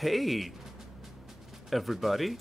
Hey, everybody.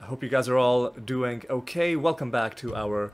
I hope you guys are all doing okay. Welcome back to our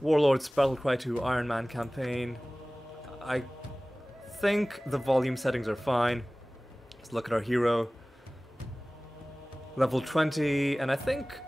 Warlords Battlecry 2 Iron Man campaign. I think the volume settings are fine. Let's look at our hero. Level 20, and I think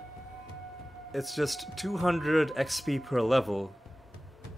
it's just 200 XP per level.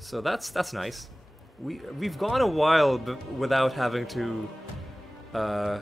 So that's that's nice. We we've gone a while without having to uh,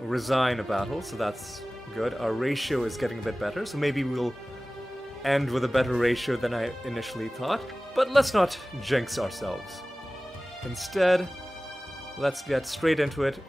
resign a battle, so that's good. Our ratio is getting a bit better, so maybe we'll end with a better ratio than I initially thought. But let's not jinx ourselves. Instead, let's get straight into it.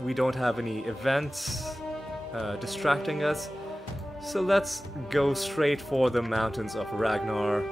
We don't have any events uh, distracting us, so let's go straight for the Mountains of Ragnar,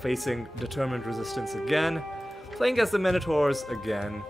facing Determined Resistance again, playing as the Minotaurs again.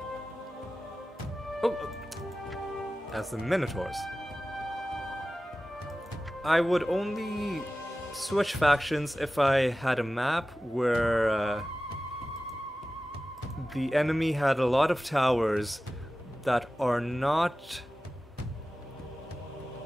Oh, as the Minotaurs. I would only switch factions if I had a map where uh, the enemy had a lot of towers that are not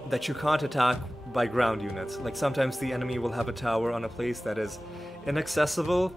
that you can't attack by ground units. Like sometimes the enemy will have a tower on a place that is inaccessible,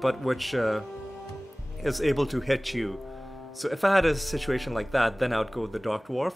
but which uh, is able to hit you so if I had a situation like that, then I would go with the Dark Dwarf.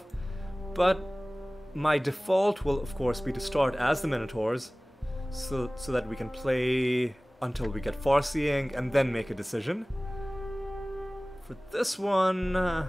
But my default will of course be to start as the Minotaurs, so, so that we can play until we get Farseeing and then make a decision. For this one... Uh,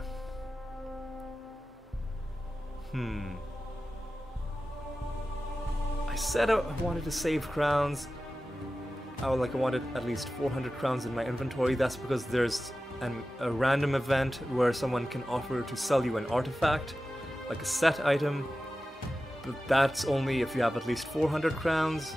hmm... I said I wanted to save crowns. I like I wanted at least 400 crowns in my inventory. That's because there's an, a random event where someone can offer to sell you an artifact, like a set item, but that's only if you have at least 400 crowns.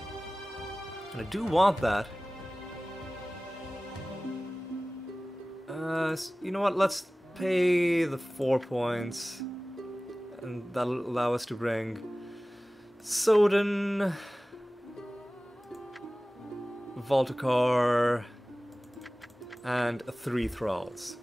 And I do want that. Uh, you know what, let's pay the 4 points, and that'll allow us to bring Soden, Voltakar, and three thralls.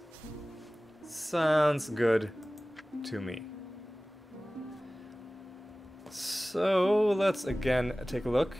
Sounds good to me. So let's again take a look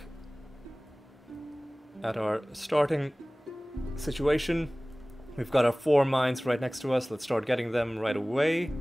at our starting situation. We've got our four mines right next to us. Let's start getting them right away.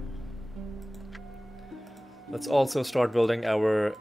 Let's also start building our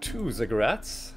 two ziggurats.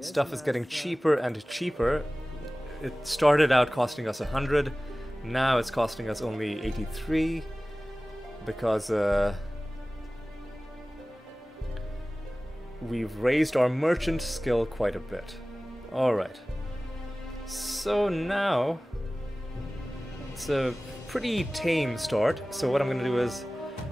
Stuff is getting cheaper and cheaper it started out costing us 100, now it's costing us only 83 because uh, we've raised our merchant skill quite a bit. Alright. So now it's a pretty tame start. So what I'm gonna do is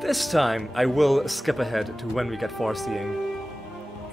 this time I will skip ahead to when we get Farseeing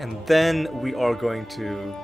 and then we are going to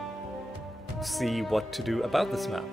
see what to do about this map.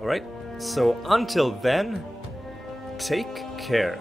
Alright, so until then, take care.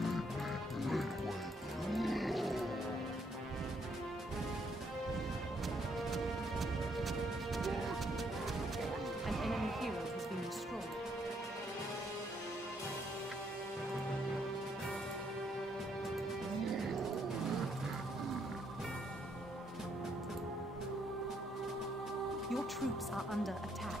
Your troops are under attack.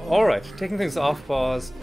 Alright, taking things off pause.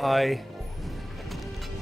I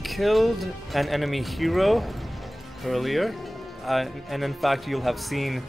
killed an enemy hero earlier. Uh, and in fact, you'll have seen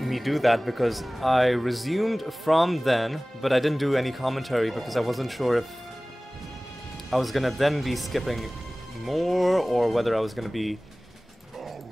me do that because I resumed from then, but I didn't do any commentary because I wasn't sure if I was gonna then be skipping more or whether I was gonna be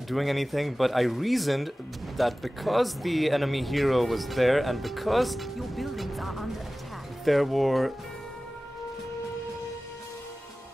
doing anything, but I reasoned that because the enemy hero was there and because your buildings are under attack. There were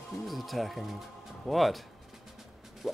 Who's attacking what?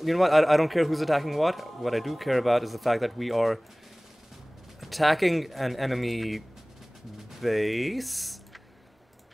You know what? I, I don't care who's attacking what. What I do care about is the fact that we are attacking an enemy base.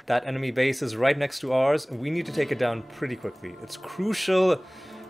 That enemy base is right next to ours, and we need to take it down pretty quickly. It's crucial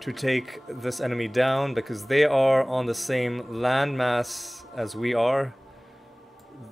to take this enemy down because they are on the same landmass as we are.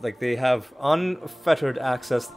Like, they have unfettered access.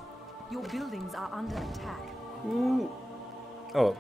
Your buildings are under attack. Ooh. Oh.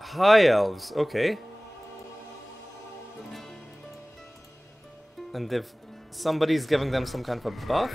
High elves, okay. And they've... Somebody's giving them some kind of a buff?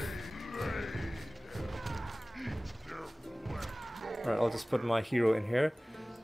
Alright, I'll just put my hero in here.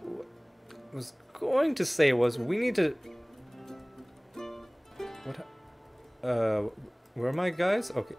What I was going to say was we need to... What? Uh, where am I, guys? Okay.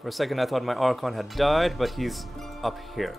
For a second I thought my Archon had died, but he's up here.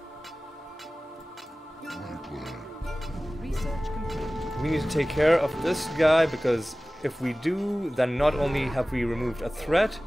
We need to take care of this guy because if we do, then not only have we removed a threat,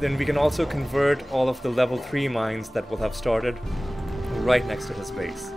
then we can also convert all of the level 3 mines that will have started right next to his base.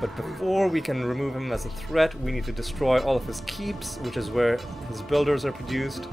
But before we can remove him as a threat, we need to destroy all of his keeps, which is where his builders are produced,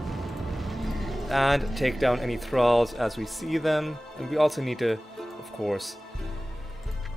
and take down any thralls as we see them. And we also need to, of course,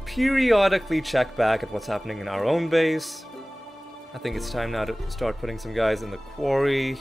periodically check back at what's happening in our own base. I think it's time now to start putting some guys in the quarry.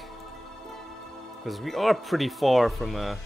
Because we are pretty far from a...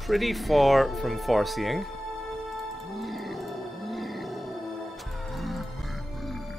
Pretty far from far-seeing.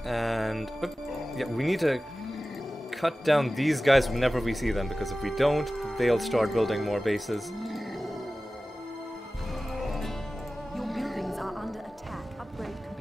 And... yeah, we need to cut down these guys whenever we see them, because if we don't, they'll start building more bases.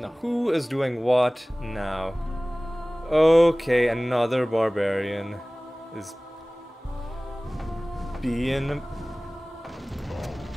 Now, who is doing what now? Okay, another barbarian is being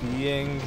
being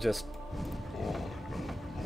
just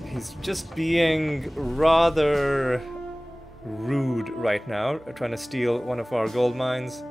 he's just being rather rude right now, trying to steal one of our gold mines.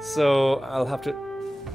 So I'll have to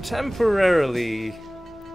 temporarily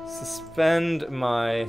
suspend my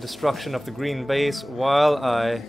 destruction of the green base while I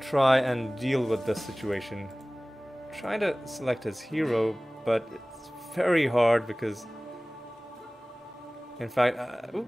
try and deal with this situation. Trying to select his hero, but it's very hard because, in fact, uh,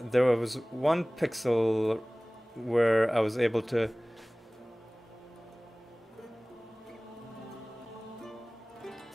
there was one pixel where I was able to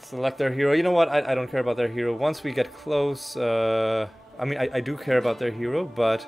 select their hero. You know what? I, I don't care about their hero. Once we get close, uh, I mean, I, I do care about their hero, but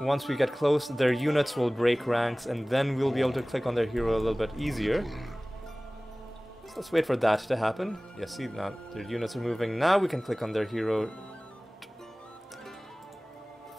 once we get close, their units will break ranks, and then we'll be able to click on their hero a little bit easier. So let's wait for that to happen. Yeah, see, now their units are moving. Now we can click on their hero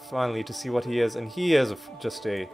finally to see what he is, and he is just a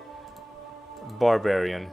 barbarian.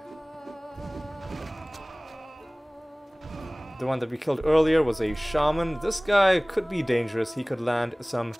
The one that we killed earlier was a shaman. This guy could be dangerous. He could land some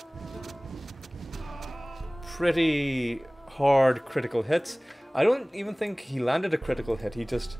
pretty hard critical hits. I don't even think he landed a critical hit. He just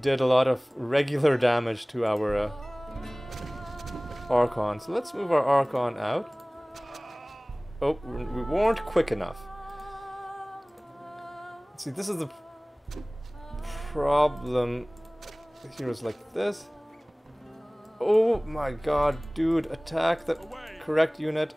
did a lot of regular damage to our uh, Archon. So let's move our Archon out. Oh, we weren't quick enough. See, this is the problem. Heroes like this. Oh my god, dude, attack the correct unit.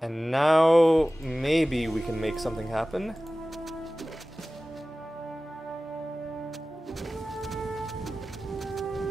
And now maybe we can make something happen.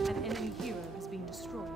An enemy hero has been destroyed.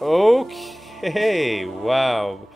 Okay, wow.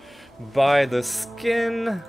By the skin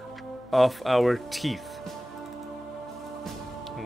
of our teeth.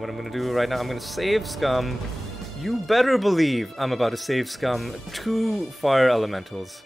What I'm gonna do right now, I'm gonna save Scum. You better believe I'm about to save Scum two fire elementals.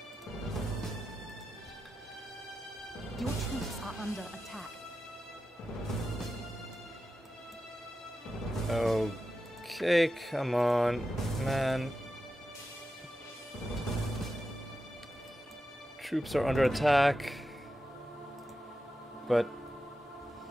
Your troops are under attack. Okay, come on, man. Troops are under attack. But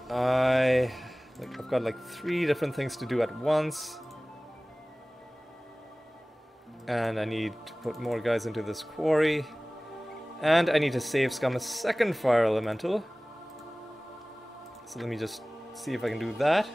I Like, I've got like three different things to do at once. And I need to put more guys into this quarry. And I need to save scum a second fire elemental. So let me just see if I can do that.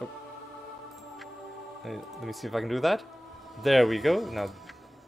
Oh. Let me see if I can do that. There we go. Now,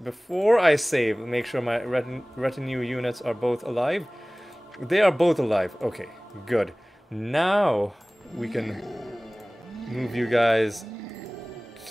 before I save, make sure my retin retinue units are both alive. They are both alive. Okay, good. Now we can move you guys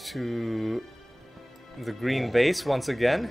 to the green base once again.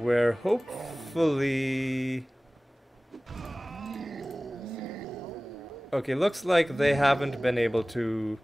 Where hopefully... Okay, looks like they haven't been able to...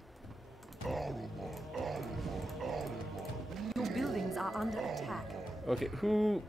Your buildings are under attack. Okay, who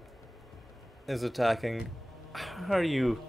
is attacking? Are you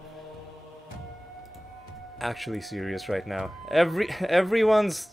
actually serious right now? Every everyone's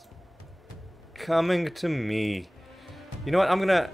coming to me. You know what? I'm gonna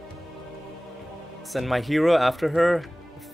send my hero after her.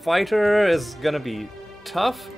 Fighter is gonna be tough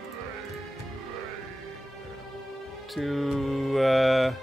to uh,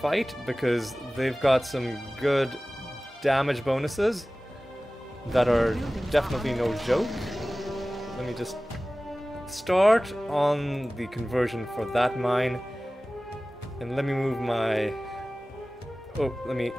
fight because they've got some good damage bonuses that are definitely no joke. Let me just start on the conversion for that mine. And let me move my... Oh, let me...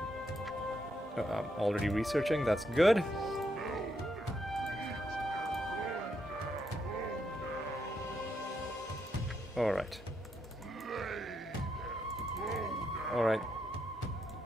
oh, I'm already researching, that's good. Alright. Alright.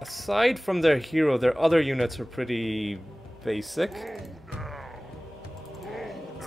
Aside from their hero, their other units are pretty basic.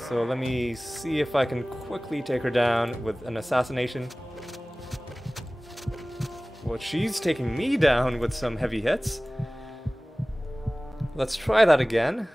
So let me see if I can quickly take her down with an assassination. Well, she's taking me down with some heavy hits. Let's try that again.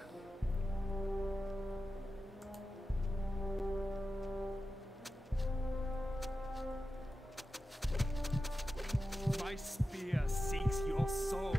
My spear seeks your soul.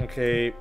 Okay.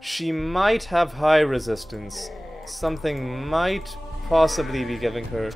She might have high resistance. Something might possibly be giving her.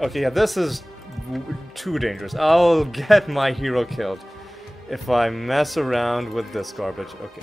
Okay, yeah, this is too dangerous. I'll get my hero killed if I mess around with this garbage. Okay.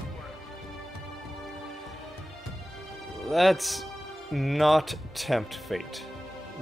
Let's not tempt fate.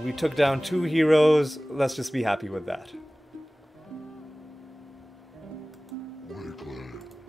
We took down two heroes. Let's just be happy with that.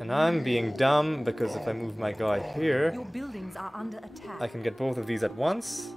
And I'm being dumb because if I move my guy here, Your buildings are under attack. I can get both of these at once.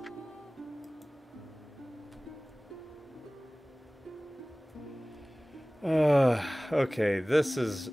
Uh, okay, this is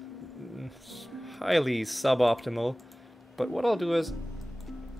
highly suboptimal. But what I'll do is,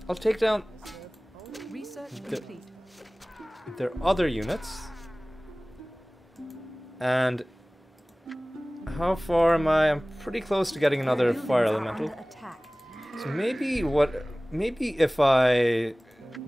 I'll take down Research The- their other units. And how far am I? I'm pretty close to getting another fire elemental. So maybe what maybe if I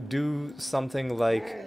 do something like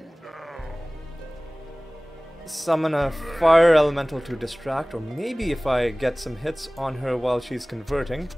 summon a fire elemental to distract or maybe if I get some hits on her while she's converting.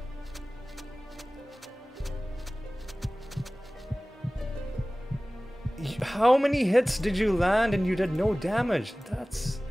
How many hits did you land and you did no damage? That's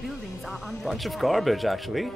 buildings are under a bunch of garbage actually.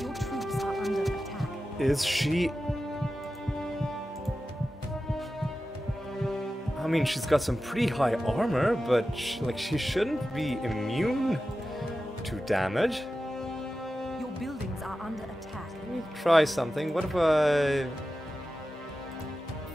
Your troops are under attack. Is she... I mean, she's got some pretty high armor, but sh like she shouldn't be immune to damage. Your buildings are under attack. Let me try something. What if I...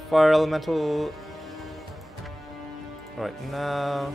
Fire Elemental... Alright, now...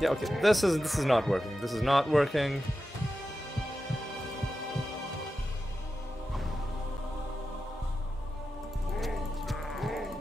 Yeah, okay, this is this is not working. This is not working.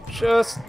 Just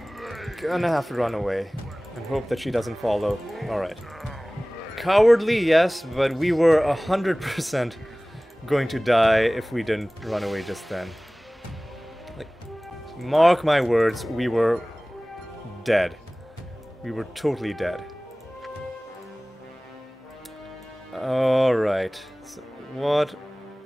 gonna have to run away and hope that she doesn't follow. Alright. Cowardly, yes, but we were a hundred percent going to die if we didn't run away just then. Mark my words, we were dead. We were totally dead. Alright. So what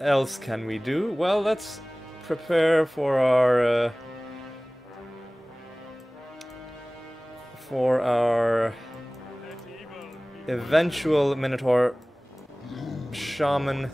else can we do? Well, let's prepare for our... Uh, for our eventual Minotaur Shaman.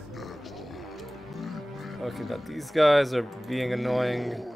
Okay, but these guys are being annoying.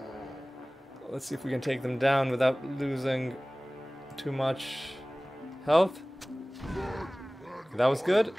Let's see if we can take them down without losing too much health. That was good.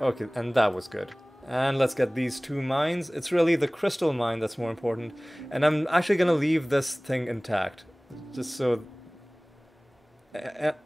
Okay, and that was good. And let's get these two mines. It's really the crystal mine that's more important. And I'm actually going to leave this thing intact. Just so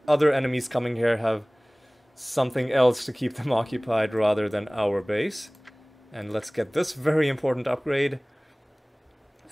other enemies coming here have something else to keep them occupied rather than our base. And let's get this very important upgrade.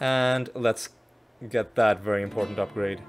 And let's get that very important upgrade.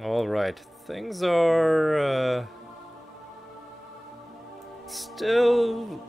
Alright, things are uh, still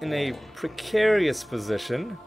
in a precarious position.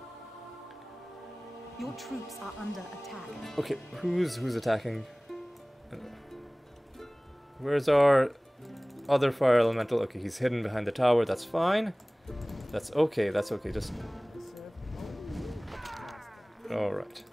Your troops are under attack. Okay, who's who's attacking? Where's our other fire elemental? Okay, he's hidden behind the tower. That's fine. That's okay. That's okay. Just all right.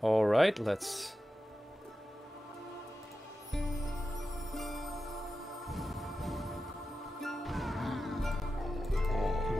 All right. Let's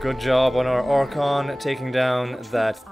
Good job on our Archon taking down that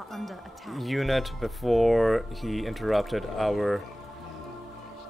unit before he interrupted our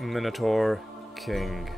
Minotaur King.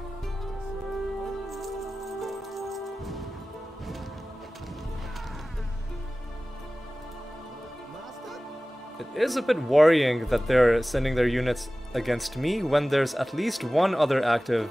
It is a bit worrying that they're sending their units against me when there's at least one other active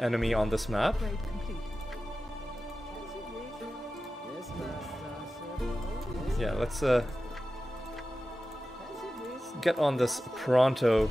enemy on this map. Yeah, let's uh get on this pronto.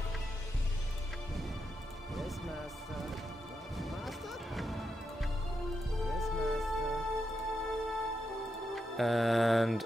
And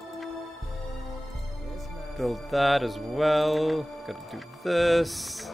build that as well. Gotta do this.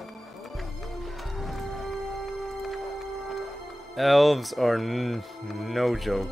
Elves are no joke.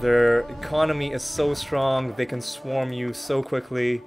Their economy is so strong, they can swarm you so quickly.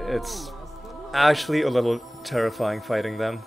It's actually a little terrifying fighting them.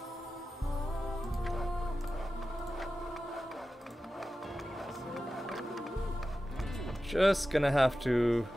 Just gonna have to...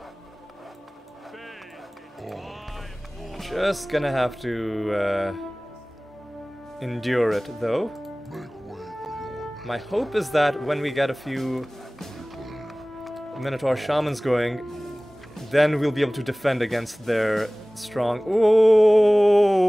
Just gonna have to uh, endure it, though. My hope is that when we get a few Minotaur Shamans going, then we'll be able to defend against their strong... Oh,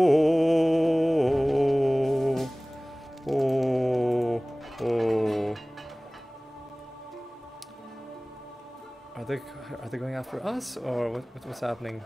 Are they going after us or what, what's happening?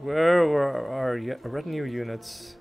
Where were our retinue units?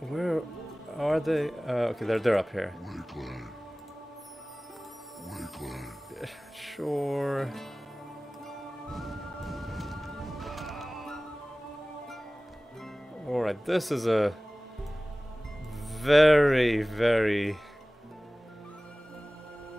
Where are they? Uh, okay, they're they're up here. Sure. Alright, this is a very, very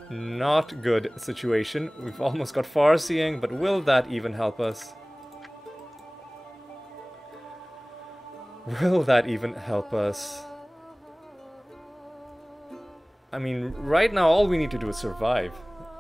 not good situation. We've almost got far-seeing, but will that even help us? Will that even help us? I mean, right now all we need to do is survive.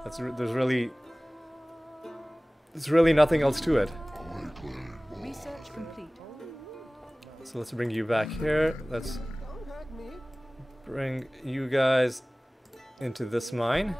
That's there's really there's really nothing else to it. Research complete. So let's bring you back here. Let's bring you guys into this mine.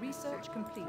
Research complete.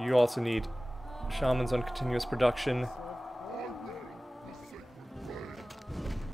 You also need shamans on continuous production.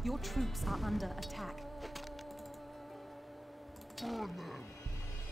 Your troops are under attack.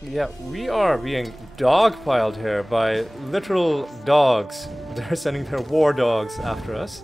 Yeah, we are being dogpiled here by literal dogs. They're sending their war dogs after us.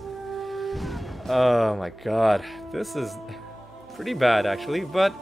Oh my god. This is pretty bad actually, but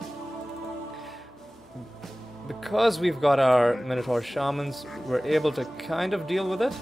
because we've got our Minotaur Shamans, we're able to kind of deal with it.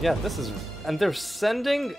Yeah, this is... And they're sending...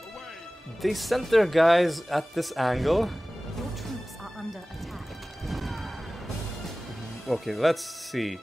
They sent their guys at this angle. Your troops are under attack. Okay, let's see.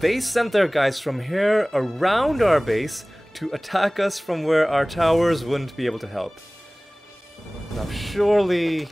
They sent their guys from here around our base to attack us from where our towers wouldn't be able to help. Now, surely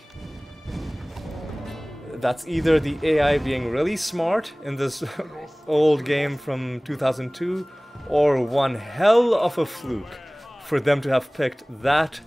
that's either the AI being really smart in this old game from 2002, or one hell of a fluke for them to have picked that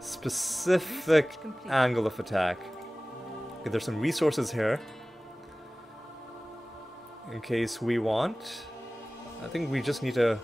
specific angle of attack. Okay, there's some resources here. In case we want. I think we just need to...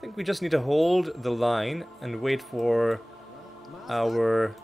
I think we just need to hold the line and wait for our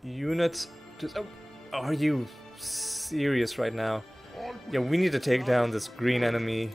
units to... Oh, are you serious right now? Yeah, we need to take down this green enemy.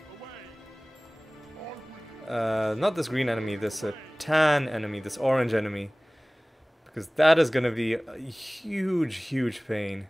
Uh, not this green enemy, this uh, tan enemy, this orange enemy. Because that is gonna be a huge, huge pain.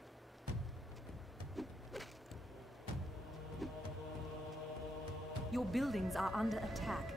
Your buildings are under attack.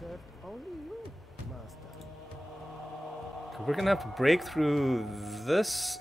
serve only you, master. We're gonna have to break through this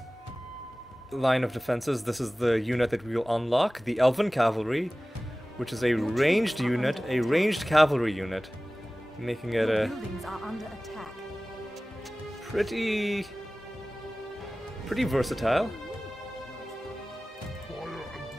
line of defenses. This is the unit that we will unlock, the Elven Cavalry, which is a ranged unit, a ranged cavalry unit, making it a buildings are under attack. pretty, pretty versatile.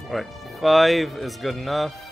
Alright, five is good enough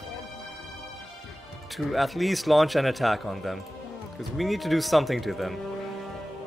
to at least launch an attack on them. Because we need to do something to them.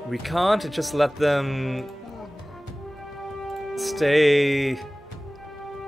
We can't just let them stay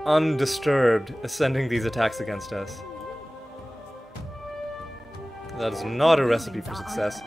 undisturbed sending these attacks against us. That is not a recipe for success.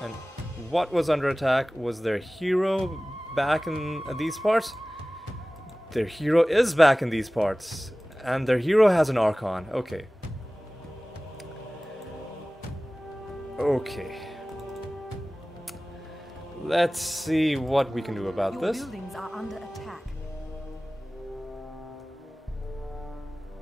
And what was under attack? Was their hero back in these parts? Their hero is back in these parts. And their hero has an Archon. Okay. Okay. Let's see what we can do about Your this. buildings are under attack.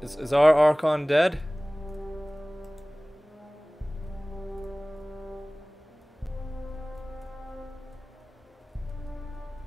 Is, is our Archon dead?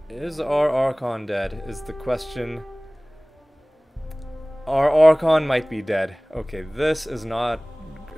Is our Archon dead? Is the question. Our Archon might be dead. Okay, this is not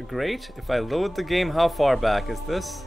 great. If I load the game, how far back is this?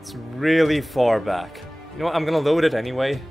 It's really far back. You know what? I'm gonna load it anyway.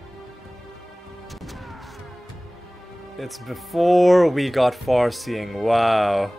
It's before we got far seeing. Wow.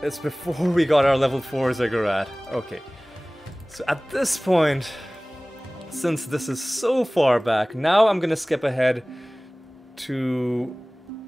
It's before we got our level 4 ziggurat. Okay. So at this point, since this is so far back, now I'm gonna skip ahead to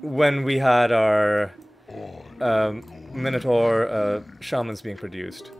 when we had our um, Minotaur uh, shamans being produced.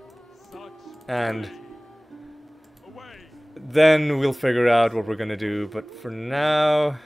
And then we'll figure out what we're gonna do. But for now,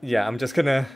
yeah, I'm just gonna,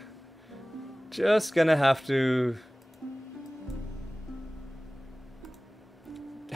just gonna have to,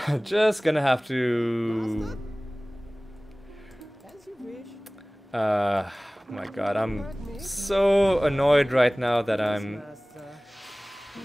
just gonna have to. As you wish. Uh, my God, I'm so annoyed right now that I'm.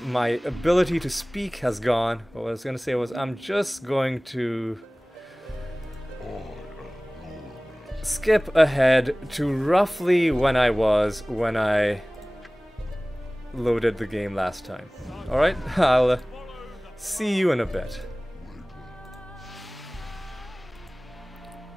My ability to speak has gone. What I was gonna say was I'm just going to skip ahead to roughly when I was when I loaded the game last time. Alright, I'll see you in a bit.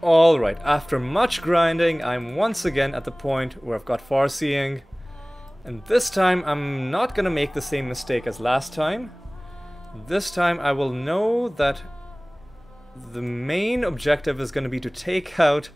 Alright, after much grinding, I'm once again at the point where I've got far seeing. And this time I'm not gonna make the same mistake as last time. This time I will know that the main objective is gonna be to take out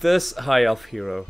this high elf hero.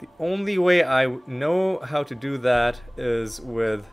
The only way I know how to do that is with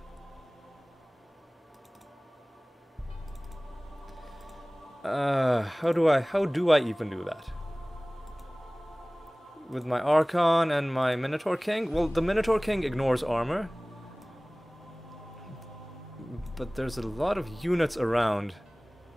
Uh, how do I how do I even do that? With my Archon and my Minotaur King? Well, the Minotaur King ignores armor. But there's a lot of units around.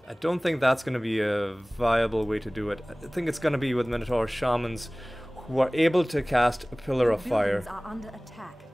I don't think that's going to be a viable way to do it. I think it's going to be with Minotaur Shamans who are able to cast a Pillar of Fire. Are under attack.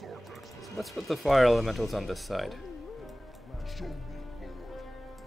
So let's put the Fire Elementals on this side.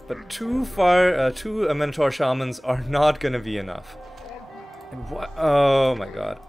But two fire, uh, two uh, Minotaur Shamans are not going to be enough. And what? Oh my god.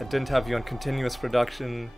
I didn't have you on continuous production.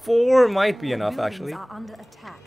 Four might be enough, actually. are under attack.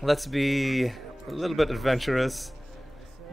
Let's be a little bit adventurous.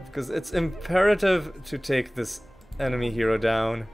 Because it's imperative to take this enemy hero down.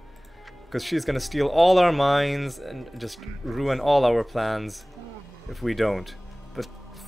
Because she's gonna steal all our mines and just ruin all our plans if we don't.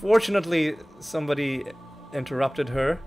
Fortunately, somebody interrupted her.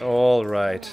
All right.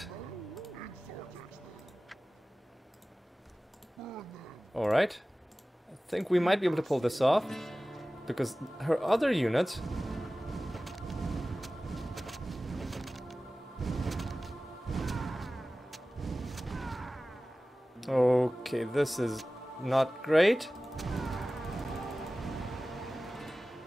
All right. I think we might be able to pull this off because her other unit Okay, this is not great.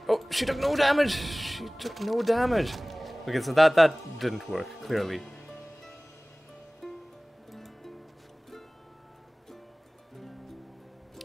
Oh, she took no damage. She took no damage. Okay, so that that didn't work clearly.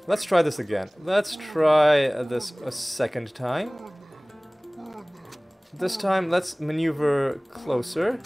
Let's try this again. Let's try this a second time. This time, let's maneuver closer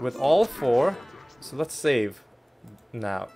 with all four. So let's save now.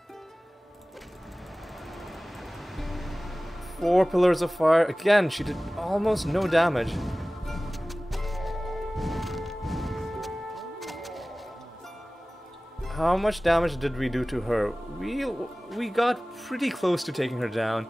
Four pillars of fire. Again, she did almost no damage. How much damage did we do to her? We we got pretty close to taking her down.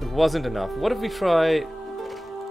It wasn't enough. What if we try...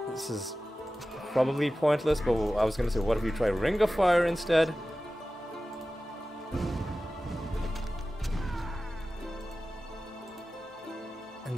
This is probably pointless, but I was gonna say, what if we try Ring of Fire instead?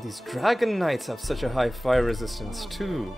These Dragon Knights have such a high fire resistance too,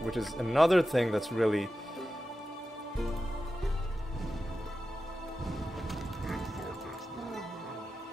which is another thing that's really...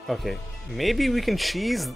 Okay, maybe we can cheese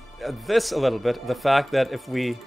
this a little bit, the fact that if we...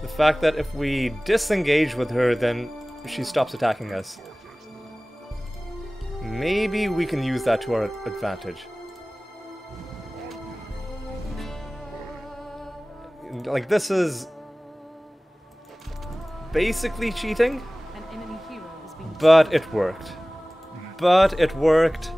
The fact that if we disengage with her, then she stops attacking us. Maybe we can use that to our advantage. Like, this is basically cheating, An enemy hero has been but it worked. But it worked.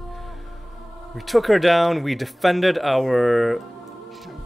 We took her down, we defended our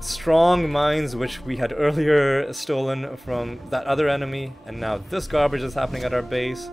strong mines, which we had earlier stolen from that other enemy, and now this garbage is happening at our base.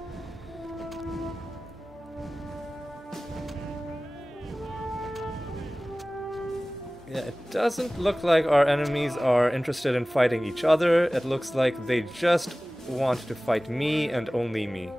Yeah, it doesn't look like our enemies are interested in fighting each other. It looks like they just want to fight me and only me.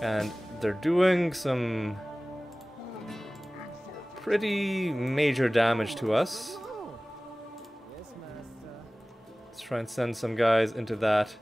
And they're doing some pretty major damage to us. Let's try and send some guys into that.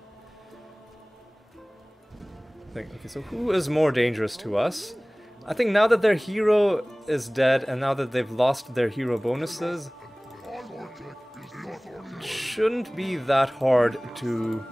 Okay, so who is more dangerous to us? I think now that their hero is dead and now that they've lost their hero bonuses, shouldn't be that hard to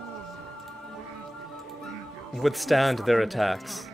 withstand their attacks.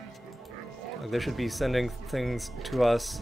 Like, they should be sending things to us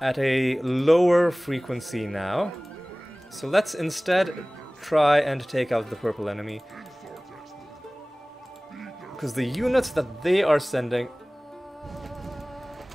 at a lower frequency now. So let's instead try and take out the purple enemy. Because the units that they are sending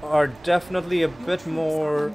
are definitely a bit more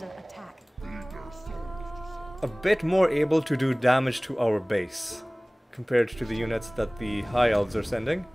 a bit more able to do damage to our base compared to the units that the high elves are sending.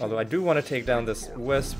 Although I do want to take down this wisp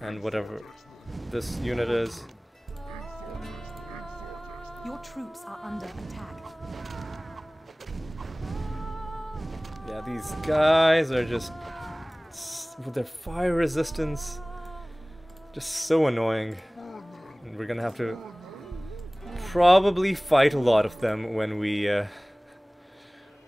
and whatever this unit is. Your troops are under attack. Yeah, these guys are just with their fire resistance. Just so annoying. And we're gonna have to probably fight a lot of them when we uh,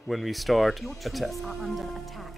when we start attack. troops are under attack.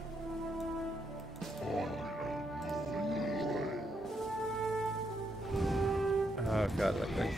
Oh god, like, I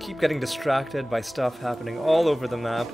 keep getting distracted by stuff happening all over the map.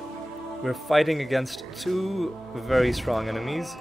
We're fighting against two very strong enemies.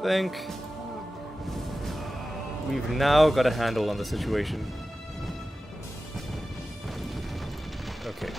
I think we've now got a handle on the situation. Okay.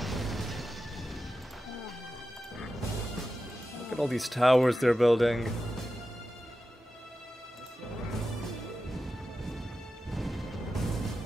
Look at all these towers they're building.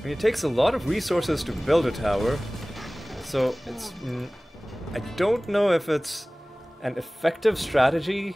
I mean, it takes a lot of resources to build a tower, so it's. I don't know if it's an effective strategy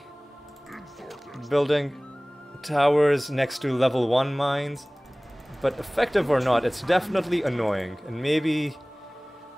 building towers next to level 1 mines, but effective or not, it's definitely annoying, and maybe.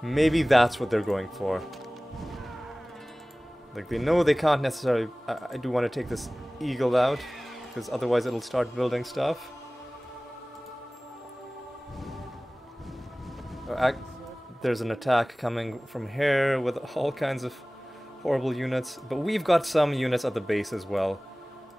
Maybe that's what they're going for. Like, they know they can't necessarily. I, I do want to take this eagle out, because otherwise it'll start building stuff. Oh, there's an attack coming from here with all kinds of horrible units, but we've got some units at the base as well.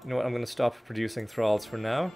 You know what, I'm gonna stop producing thralls for now.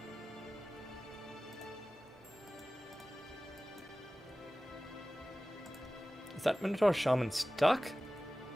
Is that Minotaur Shaman stuck?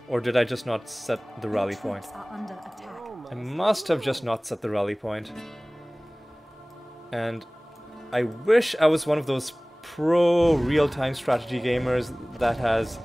Or did I just not set the rally point? troops are under attack. I must have just not set the rally point. And I wish I was one of those pro real-time strategy gamers that has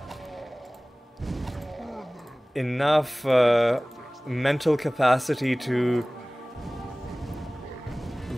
enough uh, mental capacity to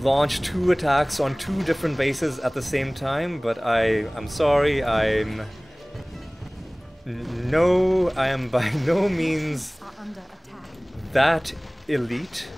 launch two attacks on two different bases at the same time, but I I'm sorry, I'm no I am by no means Are under attack. that elite.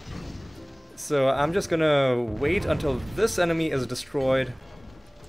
So I'm just gonna wait until this enemy is destroyed.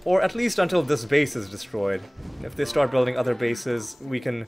Or at least until this base is destroyed. If they start building other bases, we can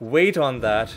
wait on that.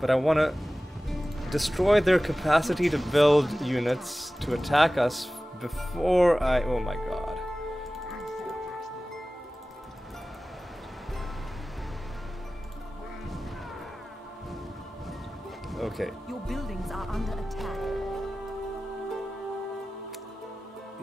But I wanna destroy their capacity to build units to attack us before I... Oh my god. Okay. Your buildings are under attack.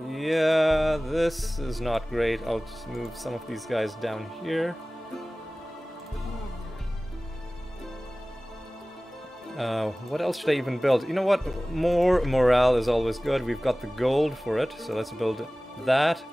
Yeah, this is not great. I'll just move some of these guys down here. Uh, what else should I even build? You know what? More morale is always good. We've got the gold for it, so let's build that.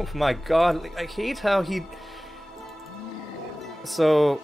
Oh my god, like, I hate how he... So...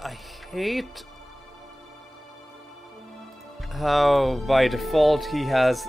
I hate how by default he has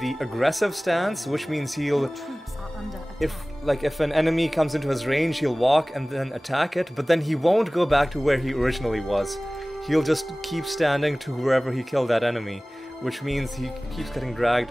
the aggressive stance, which means he'll troops are under if like if an enemy comes into his range, he'll walk and then attack it, but then he won't go back to where he originally was. He'll just keep standing to wherever he killed that enemy, which means he keeps getting dragged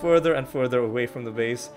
further and further away from the base,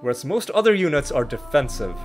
whereas most other units are defensive.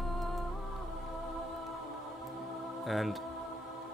And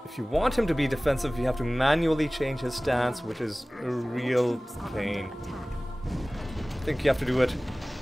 if you want him to be defensive, you have to manually change his stance, which is a real pain. I think you have to do it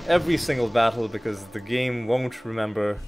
every single battle because the game won't remember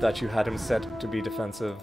that you had him set to be defensive.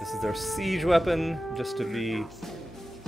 This is their siege weapon, just to be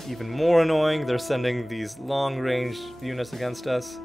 even more annoying. They're sending these long range units against us.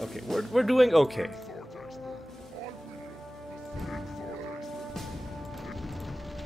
Okay, we're, we're doing okay.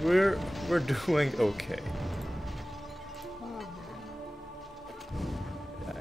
We're we're doing okay.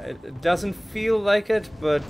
It doesn't feel like it, but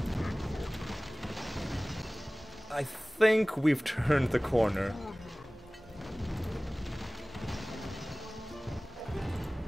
I think we've turned the corner.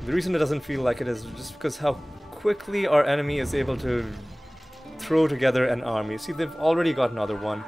The reason it doesn't feel like it is just because how quickly our enemy is able to throw together an army. See, they've already got another one.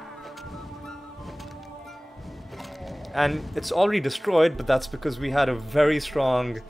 And it's already destroyed, but that's because we had a very strong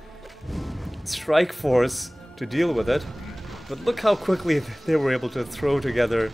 strike force to deal with it. But look how quickly they were able to throw together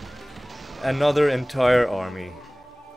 another entire army.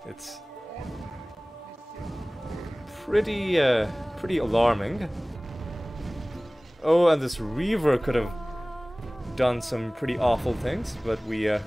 It's pretty, uh, pretty alarming. Oh, and this Reaver could have done some pretty awful things, but we uh,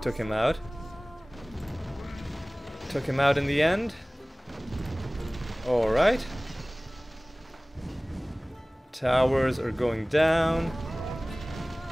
took him out. Took him out in the end. Alright. Towers are going down.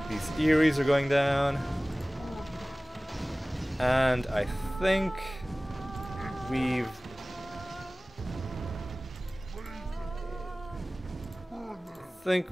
These Eries are going down. And I think we've think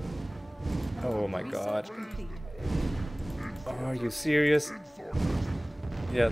Oh my god. Are you serious? Yeah.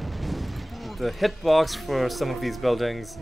The hitbox for some of these buildings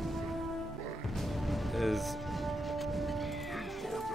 is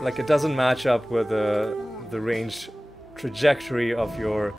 like it doesn't match up with the the range trajectory of your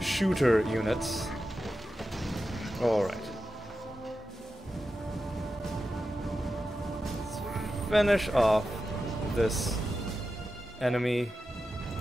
shooter units. Alright. Finish off this enemy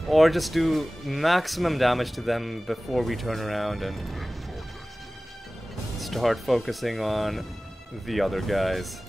or just do maximum damage to them before we turn around and start focusing on the other guys.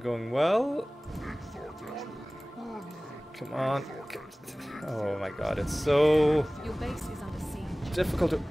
Going well. Come on. Oh my god, it's so Your base is under siege. difficult to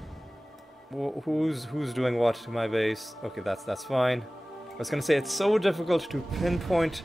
Who's who's doing what to my base? Okay, that's that's fine. I was gonna say it's so difficult to pinpoint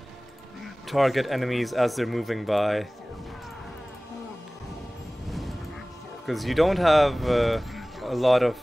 target enemies as they're moving by because you don't have uh, a lot of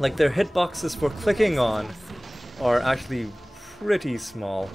like their hitboxes for clicking on are actually pretty small.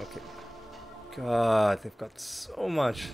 Okay. God, they've got so much.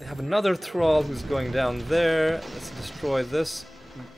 They have another thrall who's going down there. Let's destroy this.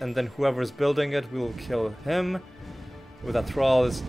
And then whoever's building it, we'll kill him. Oh, that thrall is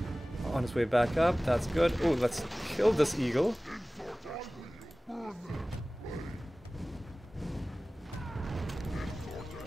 on his way back up. That's good. Oh, let's kill this eagle.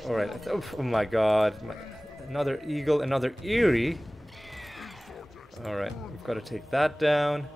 Alright. Oh, oh my god. My, another eagle, another eerie. Alright, we've got to take that down.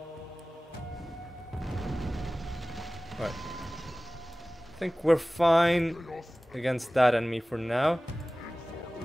Alright. I think we're fine against that enemy for now.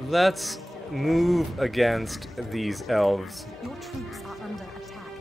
Let's move against these elves. Your troops are under attack.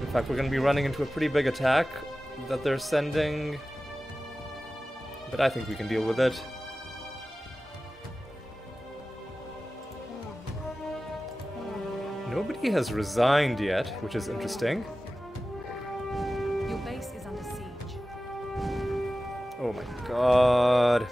In fact, we're going to be running into a pretty big attack that they're sending. But I think we can deal with it. Nobody has resigned yet, which is interesting. Your base is under siege. Oh my god.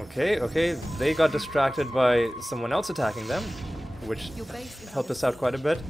Okay, okay, they got distracted by someone else attacking them, which Your base is helped us out quite a bit.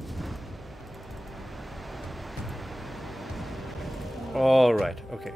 Alright, okay.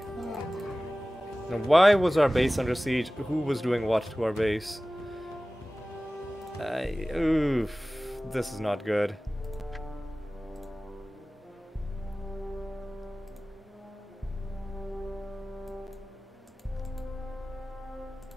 Now, why was our base under siege? Who was doing what to our base? I, oof, this is not good.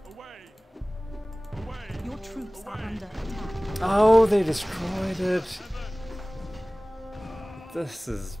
Away! Away! Your troops are under attack. Oh, they destroyed it. This is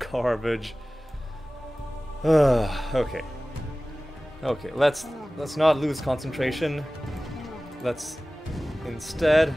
garbage. Okay. Okay, let's let's not lose concentration. Let's instead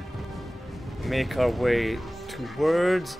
make our way towards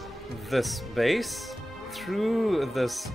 this base through this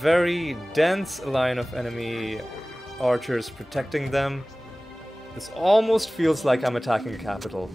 very dense line of enemy archers protecting them. This almost feels like I'm attacking a capital.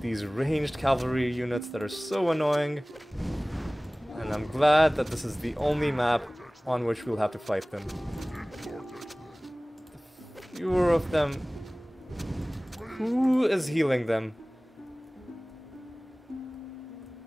These ranged cavalry units that are so annoying. And I'm glad that this is the only map on which we'll have to fight them. The fewer of them. Who is healing them?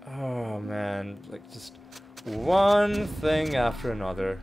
Oh man, like just one thing after another.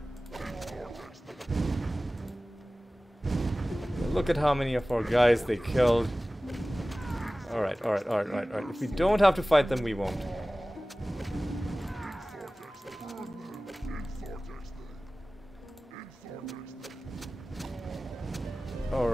Look at how many of our guys they killed. Alright, alright, alright, alright, alright. If we don't have to fight them, we won't.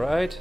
Alright.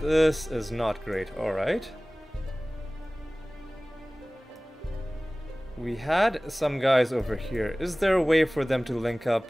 This is not great. Alright. We had some guys over here. Is there a way for them to link up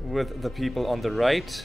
with the people on the right?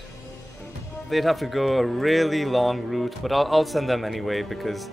They'd have to go a really long route, but I'll, I'll send them anyway because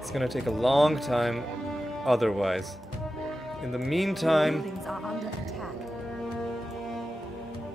it's gonna take a long time otherwise. In the meantime, are under attack.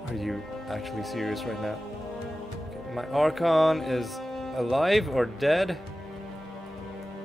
are you actually serious right now? Okay, my Archon is alive or dead?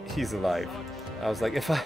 He's alive. I was like, if I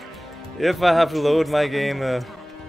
if I have to load my game a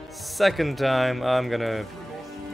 second time, I'm gonna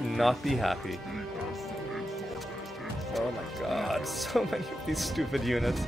not be happy. Oh my god, so many of these stupid units.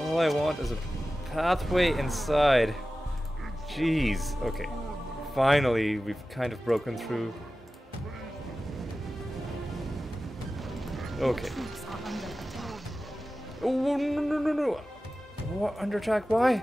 All I want is a pathway inside. Jeez, okay. Finally, we've kind of broken through. Okay. Oh, no, no, no, no. What? Under attack? Why?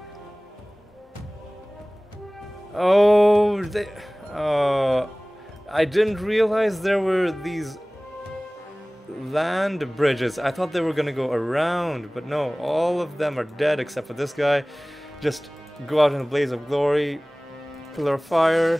Oh, they... Uh, I didn't realize there were these land bridges. I thought they were gonna go around, but no, all of them are dead except for this guy. Just go out in a blaze of glory. Pillar of fire.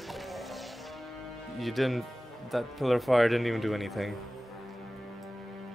You didn't... That pillar of fire didn't even do anything.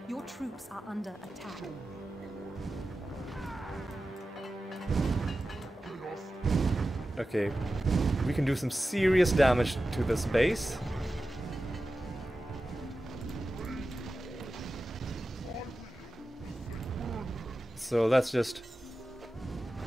Your troops are under attack. Okay, we can do some serious damage to this base. So let's just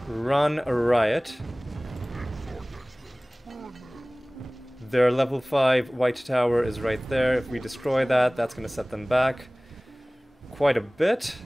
run a riot. Their level 5 white tower is right there. If we destroy that, that's going to set them back quite a bit.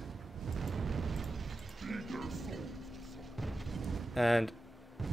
And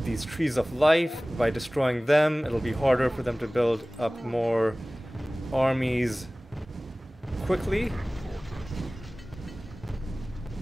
these trees of life, by destroying them, it'll be harder for them to build up more armies quickly.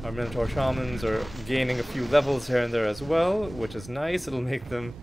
Our Minotaur Shamans are gaining a few levels here and there as well, which is nice. It'll make them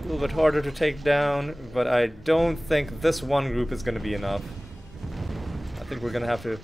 a little bit harder to take down, but I don't think this one group is going to be enough. I think we're going to have to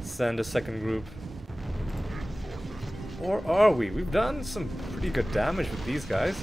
send a second group. Or are we? We've done some pretty good damage with these guys.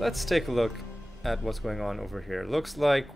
Let's take a look at what's going on over here. Looks like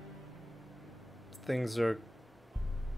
things are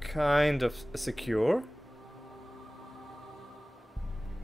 kind of secure.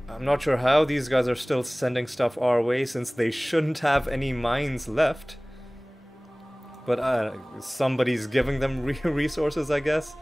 I'm not sure how these guys are still sending stuff our way since they shouldn't have any mines left. But uh, somebody's giving them re resources, I guess.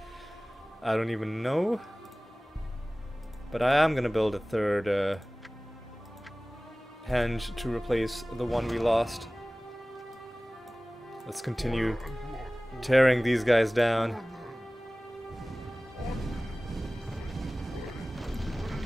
I don't even know. But I am gonna build a third uh, henge to replace the one we lost. Let's continue tearing these guys down.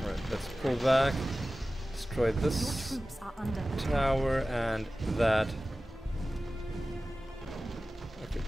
Alright, let's pull back. Destroy this troops are under attack. tower and that. Okay.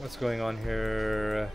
What's going on here?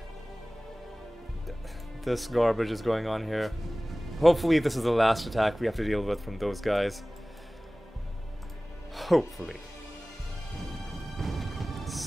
This garbage is going on here. Hopefully this is the last attack we have to deal with from those guys. Hopefully.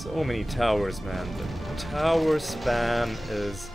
So many towers, man. The tower spam is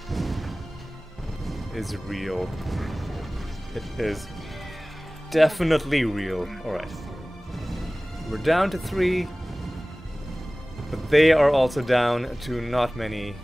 is real. It is definitely real. Alright. We're down to three. But they are also down to not many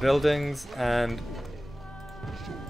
buildings and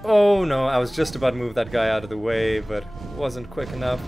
Oh no, I was just about to move that guy out of the way, but wasn't quick enough.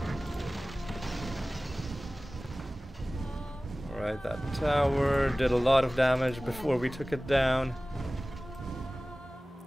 Alright, that tower did a lot of damage before we took it down.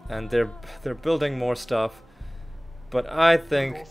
And they're they're building more stuff. But I think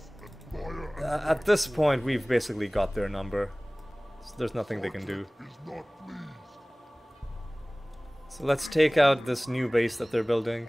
at this point we've basically got their number. So there's nothing they can do. So let's take out this new base that they're building.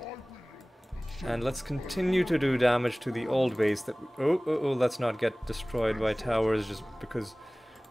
And let's continue to do damage to the old base that... Oh, oh, oh, let's not get destroyed by towers just because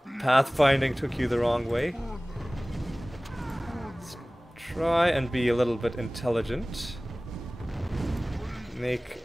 pathfinding took you the wrong way. Let's try and be a little bit intelligent. Make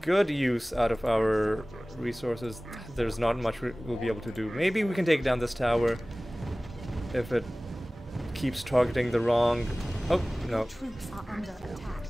good use out of our resources. There's not much we- we'll be able to do. Maybe we can take down this tower if it keeps targeting the wrong... Oh, no. Troops are under attack.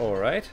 Alright.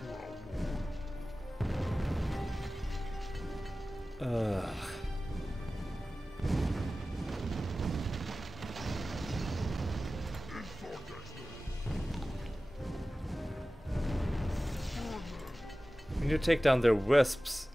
Ugh. We need to take down their wisps.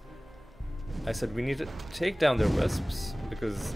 I said we need to take down their wisps because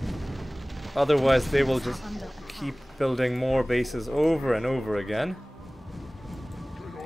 otherwise they will just keep building more bases over and over again.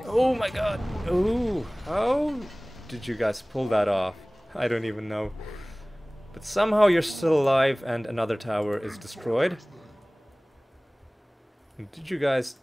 Oh my god! Ooh, how did you guys pull that off? I don't even know. But somehow you're still alive and another tower is destroyed. Did you guys...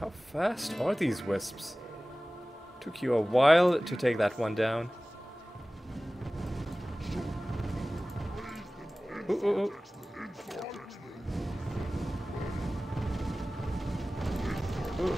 How fast are these wisps? Took you a while to take that one down. Ooh, ooh, ooh. Ooh.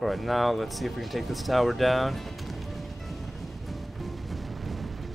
Alright, now let's see if we can take this tower down.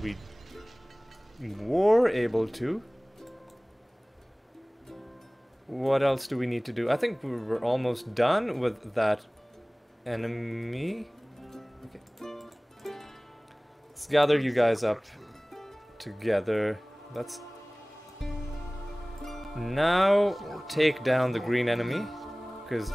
We were able to. What else do we need to do? I think we we're almost done with that enemy. Okay. Let's gather you guys up together. Let's now take down the green enemy because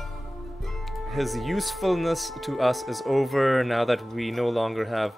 his usefulness to us is over now that we no longer have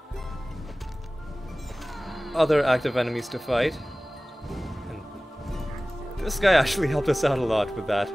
other active enemies to fight. And this guy actually helped us out a lot with that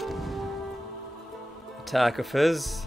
attack of his.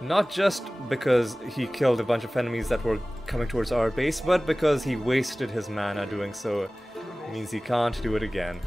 Not just because he killed a bunch of enemies that were coming towards our base, but because he wasted his mana doing so. It means he can't do it again.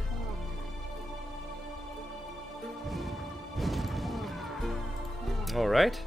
Alright.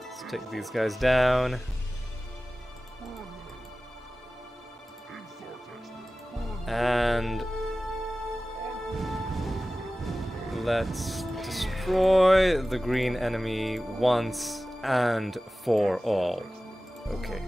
Let's take these guys down. And let's destroy the green enemy once and for all. Okay.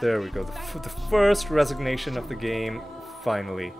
There we go. The, the first resignation of the game, finally.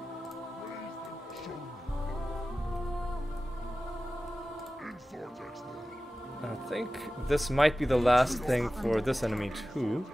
I think this might be the last thing for this enemy too.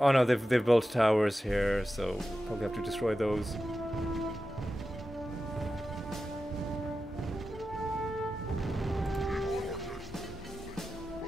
Oh no, they've, they've built towers here, so probably have to destroy those.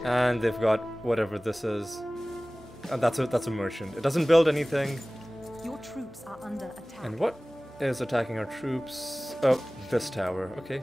And they've got whatever this is. And that's a that's a merchant. It doesn't build anything. Your troops are under attack. And what is attacking our troops? Oh, this tower. Okay.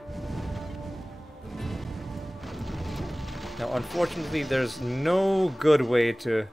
Now, unfortunately, there's no good way to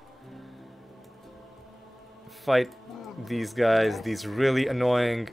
fight these guys, these really annoying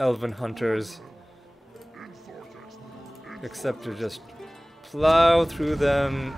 elven hunters, except to just plow through them.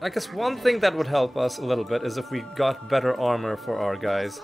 I guess one thing that would help us a little bit is if we got better armor for our guys.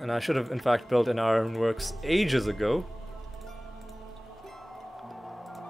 And I should have, in fact, built an ironworks ages ago.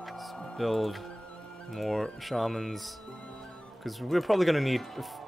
Let's build more shamans. Because we're probably going to need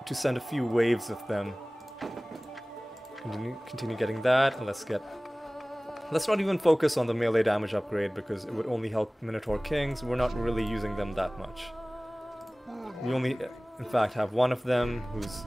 to send a few waves of them. Continue, continue getting that, and let's get... Let's not even focus on the melee damage upgrade, because it would only help Minotaur Kings. We're not really using them that much. We only, in fact, have one of them who's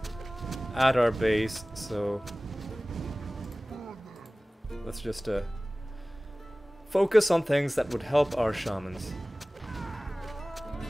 at our base, so let's just uh, focus on things that would help our shamans.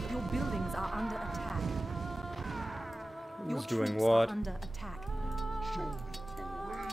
Your buildings are under attack. Who's doing what? Under attack.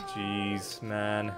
Jeez, man.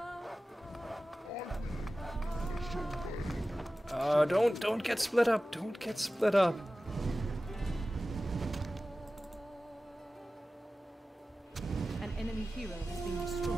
Uh, don't, don't get split up. Don't get split up.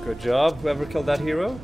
Good job, whoever killed that hero.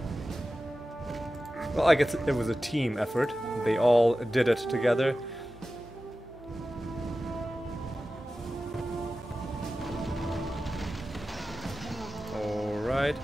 Well, I guess it was a team effort. They all did it together. Alright.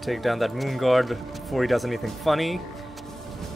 Take down that moon guard before he does anything funny.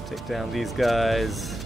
Take down these guys.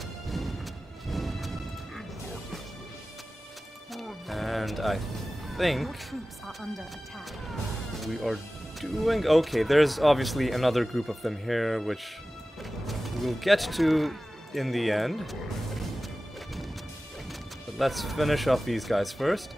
And I think Your troops are under attack. We are doing okay. There's obviously another group of them here, which we'll get to in the end. But let's finish off these guys first.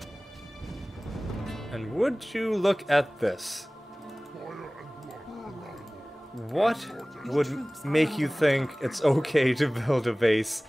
And would you look at this? What would make you think it's okay to build a base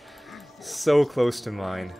so close to mine?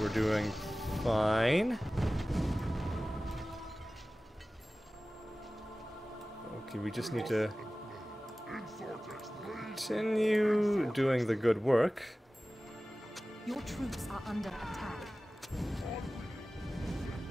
We're doing fine. Okay, we just need to continue doing the good work. Your troops are under attack.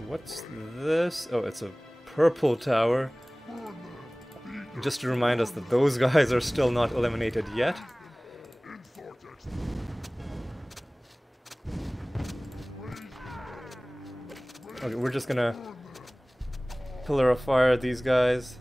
What's this? Oh, it's a purple tower. Just to remind us that those guys are still not eliminated yet. Okay, we're just gonna pillar of fire these guys.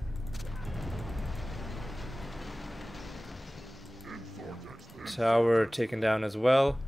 Tower taken down as well.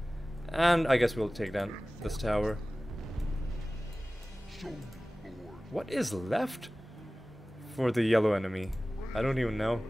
And I guess we'll take down this tower. What is left for the yellow enemy? I don't even know.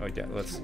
Oh yeah, let's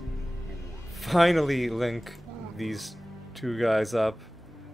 finally link these two guys up.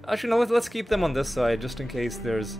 Actually, no, let's, let's keep them on this side just in case there's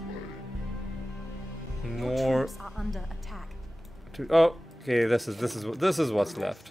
more are under attack. to. Oh, okay. This is this is this is what's left.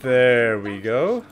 There we go.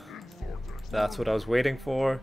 That's what I was waiting for.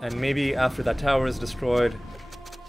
And maybe after that tower is destroyed,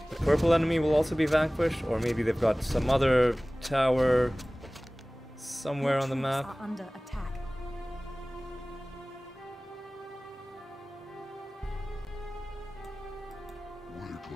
the purple enemy will also be vanquished, or maybe they've got some other tower somewhere on the map. Under attack.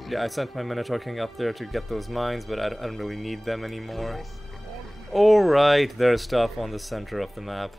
Yeah, I sent my Minotaur King up there to get those mines, but I don't, I don't really need them anymore. Alright, there's stuff on the center of the map.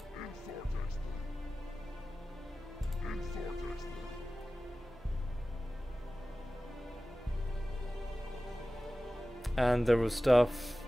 And there was stuff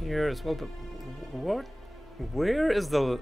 here as well, but what? Where is the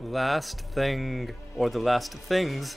last thing, or the last things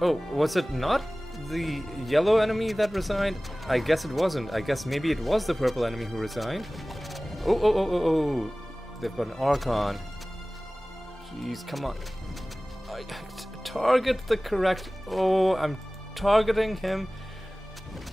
Oh, was it not the yellow enemy that resigned? I guess it wasn't. I guess maybe it was the purple enemy who resigned. Oh, oh, oh, oh, oh. They've got an Archon. Jeez, come on. I, target the correct... Oh, I'm targeting him.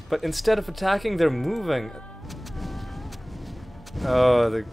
But instead of attacking, they're moving. Oh, the,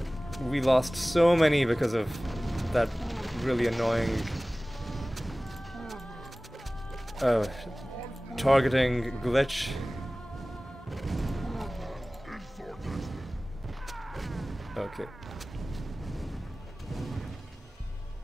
we lost so many because of that really annoying Oh, targeting glitch. Okay.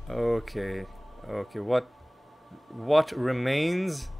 Okay. Okay, what what remains?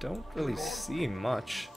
Don't really see much.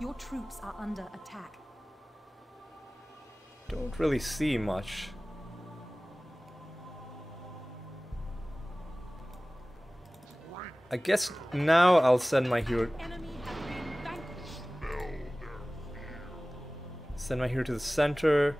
Your troops are under attack. Don't really see much. I guess now I'll send my hero Enemy has been vanquished. send my hero to the center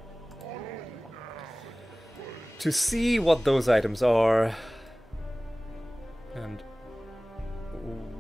to see what those items are. And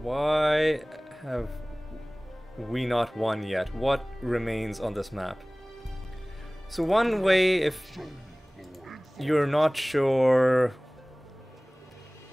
why have we not won yet? What remains on this map? So one way if you're not sure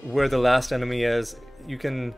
where the last enemy is, you can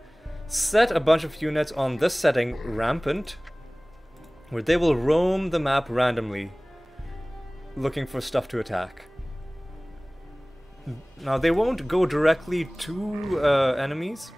set a bunch of units on this setting, Rampant, where they will roam the map randomly, looking for stuff to attack. Now they won't go directly to uh, enemies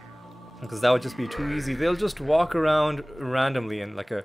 because that would just be too easy. They'll just walk around randomly in like a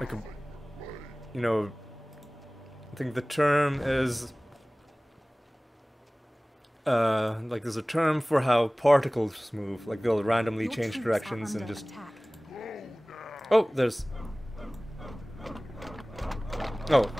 like a you know I think the term is uh, like there's a term for how particles move. Like they'll randomly Your change directions and just attack. Oh, there's. Oh,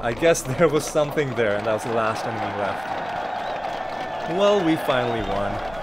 I guess there was something there, and that was the last enemy left. Well, we finally won.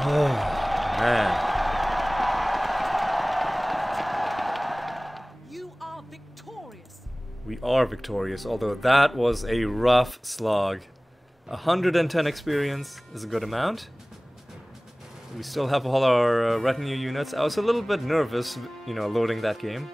Oh, man. You are victorious. We are victorious, although that was a rough slog. 110 experience is a good amount. We still have all our uh, retinue units. I was a little bit nervous, you know, loading that game.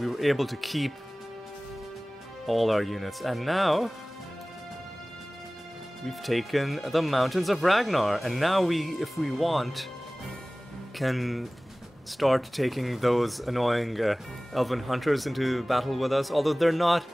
We were able to keep all our units, and now we've taken the Mountains of Ragnar, and now we, if we want, can start taking those annoying uh, elven hunters into battle with us, although they're not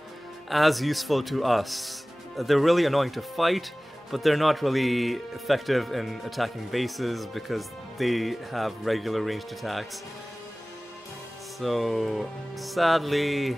as useful to us. They're really annoying to fight, but they're not really effective in attacking bases because they have regular ranged attacks. So, sadly,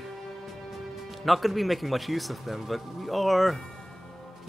not going to be making much use of them, but we are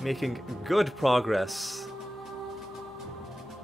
making good progress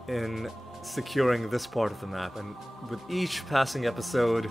in securing this part of the map. And with each passing episode,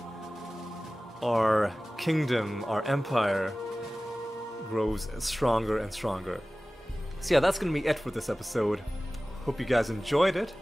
our kingdom, our empire, grows stronger and stronger. So yeah, that's gonna be it for this episode. Hope you guys enjoyed it.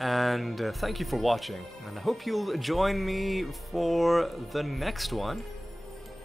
And uh, thank you for watching. And I hope you'll join me for the next one.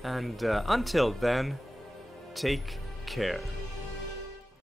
And uh, until then, take care.